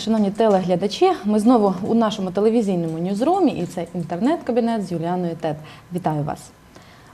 шановні телеглядачі. Ми знову у нашому телевізійному ньюзрумі, і це інтернет-кабінет з Юліаною Тет. Вітаю вас.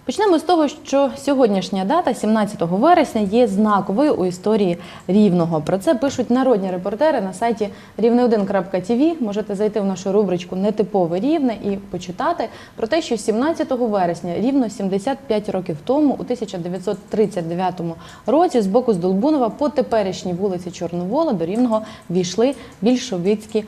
Почнемо з того, що сьогоднішня дата, 17 вересня, є знаковою у історії рівного. Про це пишуть народні репортери на сайті рівне1.тв. Можете зайти в нашу рубричку Нетипове рівне і почитати про те, що 17 вересня, рівно 75 років тому, у 1939 році, з боку Здолбунова по теперішній вулиці Чорновола до Рівного війшли більшовицькі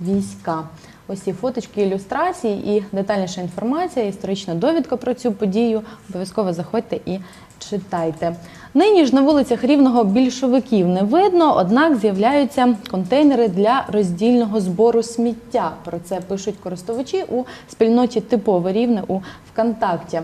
війська. Ось ці фоточки, ілюстрації і детальніша інформація, історична довідка про цю подію. Обов'язково заходьте і читайте. Нині ж на вулицях Рівного більшовиків не видно, однак з'являються контейнери для роздільного збору сміття. Про це пишуть користувачі у спільноті Типове Рівне у ВКонтакті.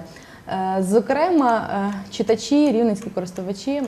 Е, Зокрема, е, читачі, рівненські користувачі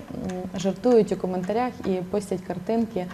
жартують у коментарях і постять картинки е,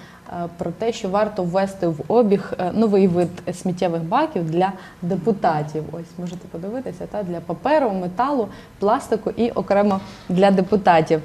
про те, що варто ввести в обіг новий вид сміттєвих баків для депутатів. Ось можете подивитися та для паперу, металу, пластику і окремо для депутатів.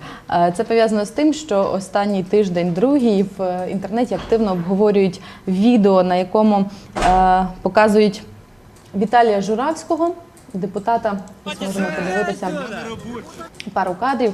Це пов'язано з тим, що останній тиждень, другий в інтернеті активно обговорюють відео, на якому показують Віталія Журавського, депутата. Можемо подивитися пару кадрів.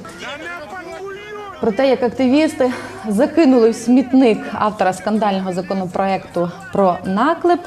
Про те, як активісти закинули в смітник автора скандального законопроекту про наклеп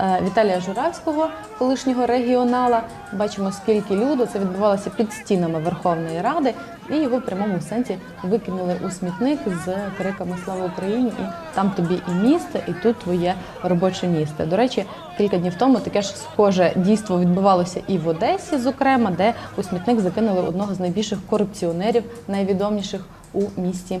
Віталія Журавського, колишнього регіонала. Бачимо, скільки люду це відбувалося під стінами Верховної Ради, і його в прямому сенсі викинули у смітник з криками Слава Україні! І там тобі і місце, і тут твоє робоче місце. До речі, кілька днів тому таке ж схоже дійство відбувалося і в Одесі, зокрема, де у смітник закинули одного з найбільших корупціонерів, найвідоміших у місті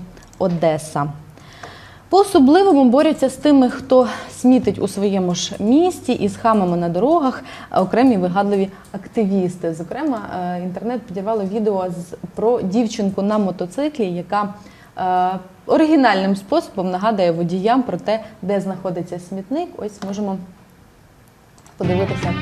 Одеса. По-особливому борються з тими, хто смітить у своєму ж місті і з хамами на дорогах окремі вигадливі активісти. Зокрема, е, інтернет підірвало відео про дівчинку на мотоциклі, яка е, оригінальним способом нагадує водіям про те, де знаходиться смітник. Ось можемо подивитися,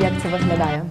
як це виглядає.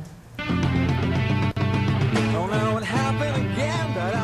Oh, now it happened again, that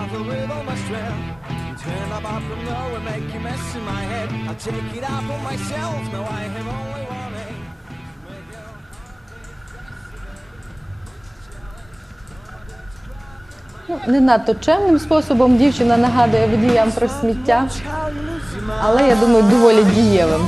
my turn up out from nowhere, make you mess in my head. I take it out for myself, no, I have only one aim. Ну, не надто чемним способом дівчина нагадує водіям про сміття, але я думаю, доволі дієвим.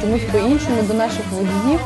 Тому що по-іншому до наших водіїв,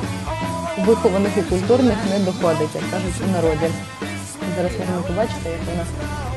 вихованих і культурних, не доходить, як кажуть у народі. Зараз можемо побачити, як вона.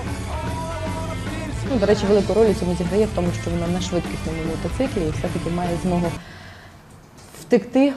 Ну, до речі, велику роль у цьому зіграє в тому, що вона на швидкісному мотоциклі і все-таки має змогу втекти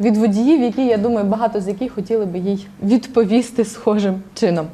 від водіїв, які, я думаю, багато з яких хотіли би їй відповісти схожим чином.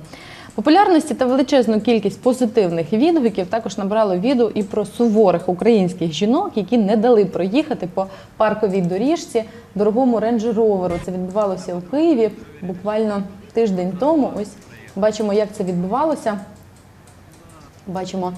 Популярності та величезну кількість позитивних відгуків також набрало відео і про суворих українських жінок, які не дали проїхати по парковій доріжці дорогому рейндж-роверу. Це відбувалося у Києві буквально тиждень тому. Ось бачимо, як це відбувалося. Бачимо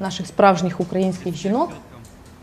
наших справжніх українських жінок,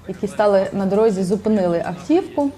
які стали на дорозі, зупинили автівку,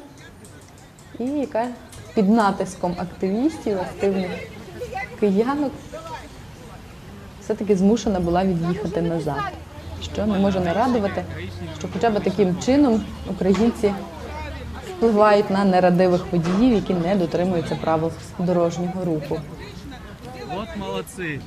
і яка під натиском активістів, активних киянок, все-таки змушена була від'їхати назад. Що не може не радувати, що хоча б таким чином українці впливають на нерадивих водіїв, які не дотримуються правил дорожнього руху. Вот молодцы.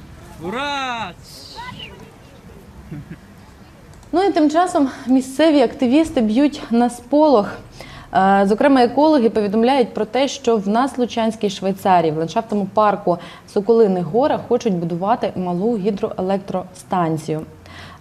Ура! Ну і тим часом місцеві активісти б'ють на сполох. Е, Зокрема, екологи повідомляють про те, що в нас Лучанській Швейцарії в ландшафтному парку Соколиних Гора хочуть будувати малу гідроелектростанцію.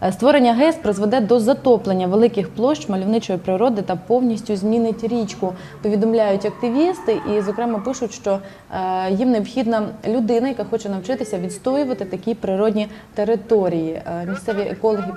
Е, Створення ГЕС призведе до затоплення великих площ мальовничої природи та повністю змінить річку. Повідомляють активісти, і зокрема пишуть, що е, їм необхідна людина, яка хоче навчитися відстоювати такі природні території. Е, Місцеві екологи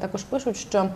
також пишуть, що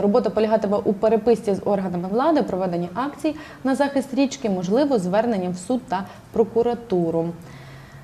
робота полягатиме у переписці з органами влади, проведенні акцій на захист річки, можливо, зверненням в суд та прокуратуру.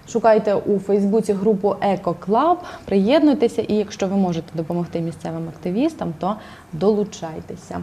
Шукайте у Фейсбуці групу «Еко-Клаб», приєднуйтеся, і якщо ви можете допомогти місцевим активістам, то долучайтеся.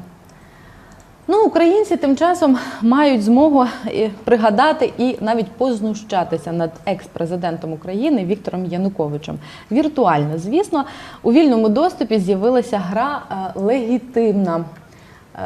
Ну, українці тим часом мають змогу е, пригадати і навіть познущатися над екс-президентом України Віктором Януковичем. Віртуально, звісно, у вільному доступі з'явилася гра е, легітимна.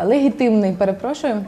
Е, Легітимний, перепрошую.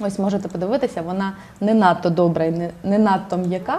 Ось можете подивитися, вона не надто добра і не, надто м'яка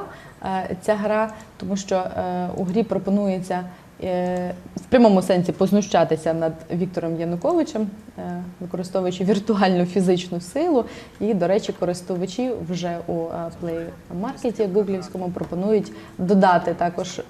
ця гра, тому що е, у грі пропонується е, в прямому сенсі познущатися над Віктором Януковичем, е, використовуючи віртуальну фізичну силу. І, до речі, користувачі вже у е, Play Market гуглівському пропонують додати також, е,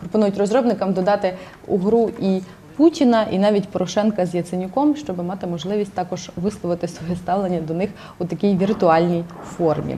пропонують розробникам додати у гру і Путіна і навіть Порошенка з Яценюком, щоб мати можливість також висловити своє ставлення до них у такій віртуальній формі.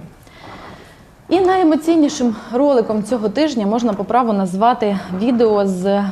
І найемоційнішим роликом цього тижня можна по праву назвати відео з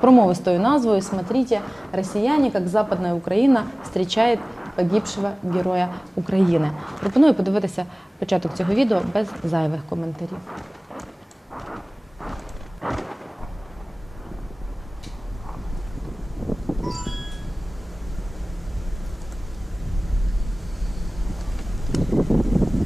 промовистою назвою «Смотрите, россияне, как Западная Украина встречает погибшего героя України». Пропоную подивитися початок цього відео без зайвих коментарів.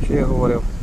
Що я говорив?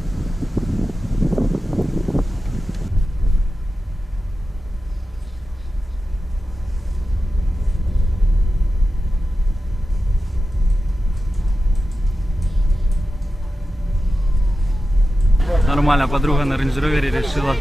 Нормально, подруга на рейндж ровере решила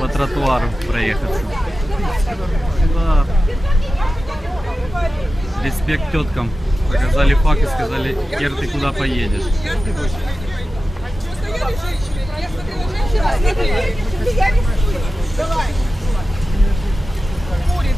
по тротуару проехаться. Да. Респект теткам. Показали факт и сказали, Кер, ты куда поедешь?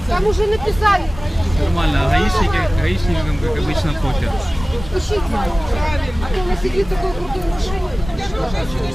Там уже написали. Нормально, а гаишники, гаишникам, как обычно, похер. Пишите. А то она сидит в такой крутой машине.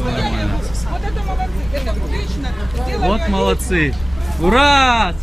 Нормально. Вот это молодцы, это отлично. Делаем Вот молодцы. Ура!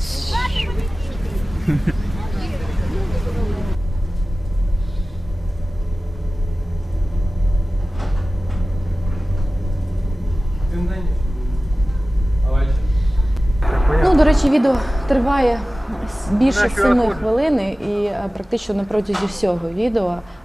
Ну, до речі, відео триває с- більше семи хвилин, і е, практично на протязі всього відео, е,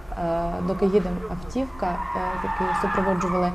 доки їде автівка, е, які супроводжували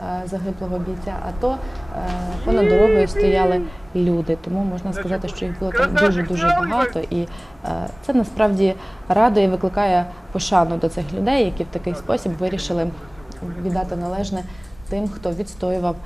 е, загиблого бійця АТО, е, понад дорогою стояли люди. Тому можна сказати, що їх було там дуже дуже багато, і е, це насправді радує, і викликає пошану до цих людей, які в такий спосіб вирішили віддати належне тим, хто відстоював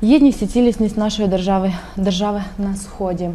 єдність і цілісність нашої держави, держави на сході.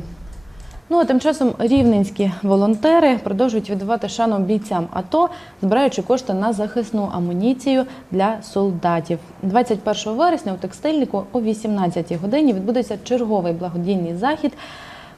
Ну а тим часом рівненські волонтери продовжують віддавати шану бійцям АТО, збираючи кошти на захисну амуніцію для солдатів. 21 вересня у текстильнику о 18 годині відбудеться черговий благодійний захід.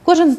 Кожен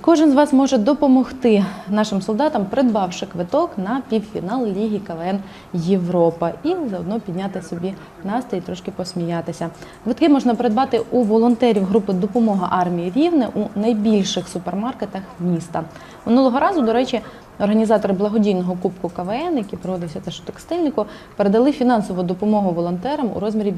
Кожен з вас може допомогти нашим солдатам, придбавши квиток на півфінал Ліги КВН Європа і заодно підняти собі настрій, трошки посміятися. Квитки можна придбати у волонтерів групи Допомога армії Рівне у найбільших супермаркетах міста. Минулого разу, до речі, організатори благодійного кубку КВН, який проводився теж у текстильнику, передали фінансову допомогу волонтерам у розмірі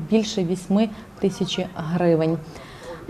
більше 8 тисяч гривень.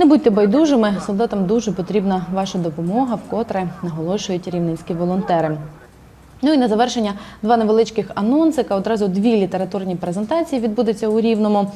Не будьте байдужими, солдатам дуже потрібна ваша допомога, вкотре наголошують рівненські волонтери. Ну і на завершення два невеличких анонсика. Одразу дві літературні презентації відбудуться у Рівному.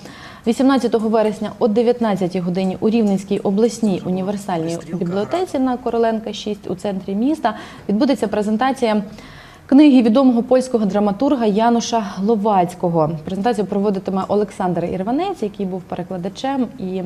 18 вересня о 19 годині у Рівненській обласній універсальній бібліотеці на Короленка 6 у центрі міста відбудеться презентація книги відомого польського драматурга Януша Гловацького. Презентацію проводитиме Олександр Ірванець, який був перекладачем і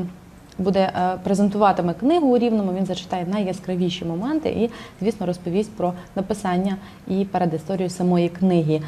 буде е, презентуватиме книгу у рівному. Він зачитає найяскравіші моменти і, звісно, розповість про написання і передісторію самої книги.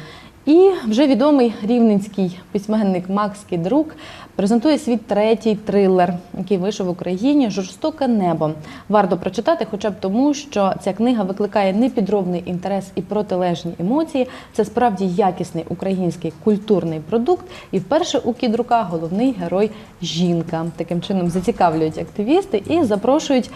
І вже відомий рівненський письменник Макс Кідрук презентує свій третій трилер, який вийшов в Україні Жорстоке небо. Варто прочитати, хоча б тому, що ця книга викликає непідробний інтерес і протилежні емоції. Це справді якісний український культурний продукт. І вперше у Кідрука головний герой жінка. Таким чином зацікавлюють активісти і запрошують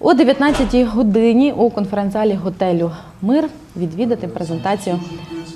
о 19-й годині у конференц-залі готелю Мир відвідати презентацію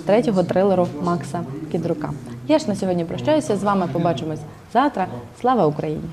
третього трилеру Макса Кідрука. Я ж на сьогодні прощаюся з вами. Побачимось завтра. Слава Україні!